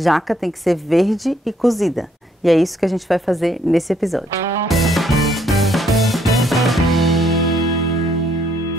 Jaca tem que ser verde e cozida. E é isso que a gente vai fazer nesse episódio.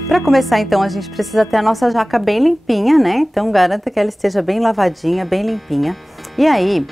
Para começar, então, a gente precisa ter a nossa jaca bem limpinha, né? Então, garanta que ela esteja bem lavadinha, bem limpinha. E aí,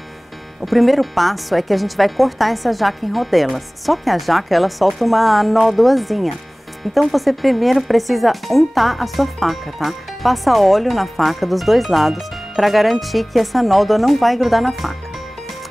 o primeiro passo é que a gente vai cortar essa jaca em rodelas. Só que a jaca, ela solta uma nódoazinha. Então, você primeiro precisa untar a sua faca, tá? Passa óleo na faca dos dois lados para garantir que essa nódoa não vai grudar na faca.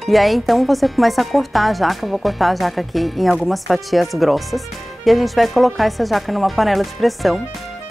E aí, então, você começa a cortar a jaca. Eu vou cortar a jaca aqui em algumas fatias grossas e a gente vai colocar essa jaca numa panela de pressão,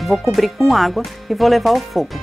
vou cobrir com água e vou levar ao fogo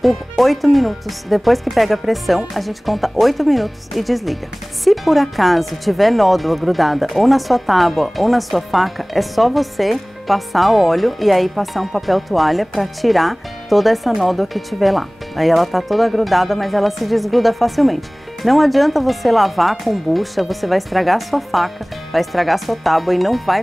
por 8 minutos. Depois que pega a pressão, a gente conta 8 minutos e desliga. Se por acaso tiver nódoa grudada ou na sua tábua ou na sua faca, é só você passar óleo e aí passar um papel toalha para tirar toda essa nódoa que tiver lá. Aí ela tá toda grudada, mas ela se desgruda facilmente. Não adianta você lavar com bucha, você vai estragar a sua faca, vai estragar a sua tábua e não vai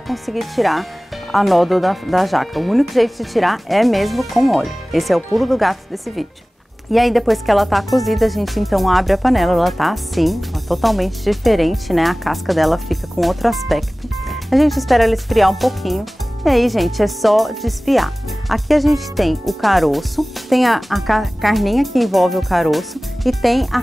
conseguir tirar a nódoa da, da jaca. O único jeito de tirar é mesmo com óleo. Esse é o pulo do gato desse vídeo. E aí depois que ela tá cozida, a gente então abre a panela, ela tá assim, ó, totalmente diferente, né? A casca dela fica com outro aspecto. A gente espera ela esfriar um pouquinho e aí, gente, é só desfiar. Aqui a gente tem o caroço, tem a, a carninha que envolve o caroço e tem a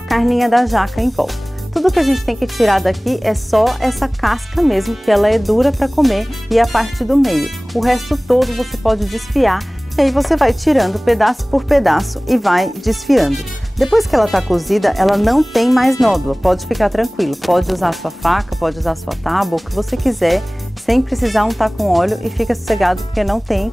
carninha da jaca em volta. Tudo que a gente tem que tirar daqui é só essa casca mesmo, que ela é dura para comer e a parte do meio. O resto todo você pode desfiar e aí você vai tirando pedaço por pedaço e vai desfiando. Depois que ela está cozida, ela não tem mais nódoa, pode ficar tranquilo. Pode usar sua faca, pode usar sua tábua, o que você quiser, sem precisar untar com óleo e fica sossegado porque não tem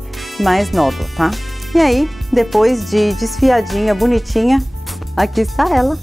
mais nódoa, tá? E aí, depois de desfiadinha, bonitinha, aqui está ela.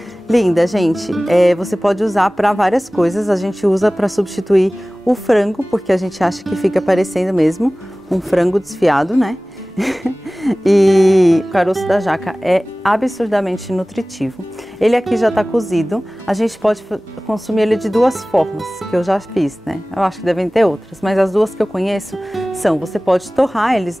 Linda, gente. É, você pode usar para várias coisas. A gente usa para substituir o frango, porque a gente acha que fica parecendo mesmo um frango desfiado, né? e o caroço da jaca é absurdamente nutritivo. Ele aqui já está cozido, a gente pode consumir ele de duas formas, que eu já fiz, né? Eu acho que devem ter outras, mas as duas que eu conheço são, você pode torrar eles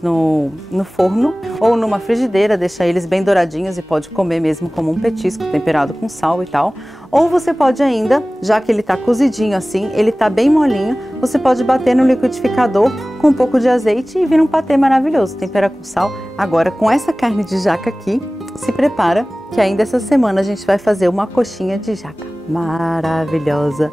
no, no forno ou numa frigideira, deixar eles bem douradinhos e pode comer mesmo como um petisco temperado com sal e tal. Ou você pode ainda, já que ele está cozidinho assim, ele está bem molinho, você pode bater no liquidificador com um pouco de azeite e vir um patê maravilhoso, tempera com sal. Agora com essa carne de jaca aqui, se prepara que ainda essa semana a gente vai fazer uma coxinha de jaca maravilhosa,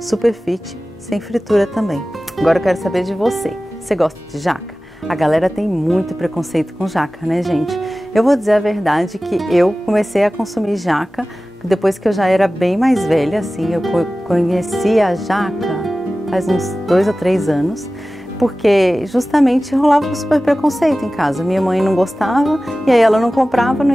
super fit, sem fritura também. Agora eu quero saber de você. Você gosta de jaca? A galera tem muito preconceito com jaca, né, gente? Eu vou dizer a verdade que eu comecei a consumir jaca depois que eu já era bem mais velha, assim, eu conheci a jaca faz uns dois ou três anos porque justamente rolava um super preconceito em casa. Minha mãe não gostava e aí ela não comprava, não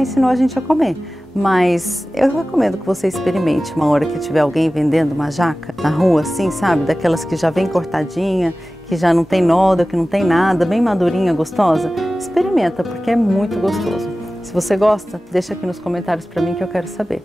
ensinou a gente a comer. Mas eu recomendo que você experimente uma hora que tiver alguém vendendo uma jaca na rua, assim, sabe? Daquelas que já vem cortadinha, que já não tem nódoa, que não tem nada, bem madurinha, gostosa. Experimenta, porque é muito gostoso. Se você gosta, deixa aqui nos comentários para mim que eu quero saber.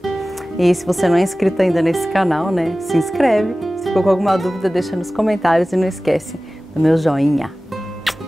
E se você não é inscrito ainda nesse canal, né, se inscreve. Se ficou com alguma dúvida, deixa nos comentários e não esquece do meu joinha.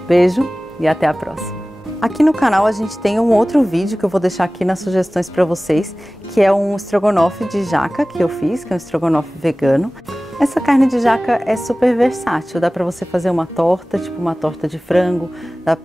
Beijo e até a próxima. Aqui no canal a gente tem um outro vídeo que eu vou deixar aqui nas sugestões para vocês, que é um estrogonofe de jaca que eu fiz, que é um estrogonofe vegano. Essa carne de jaca é super versátil, dá para você fazer uma torta, tipo uma torta de frango, dá,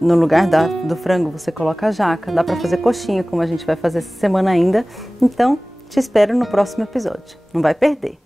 no lugar da, do frango você coloca a jaca, dá para fazer coxinha, como a gente vai fazer essa semana ainda. Então, te espero no próximo episódio. Não vai perder.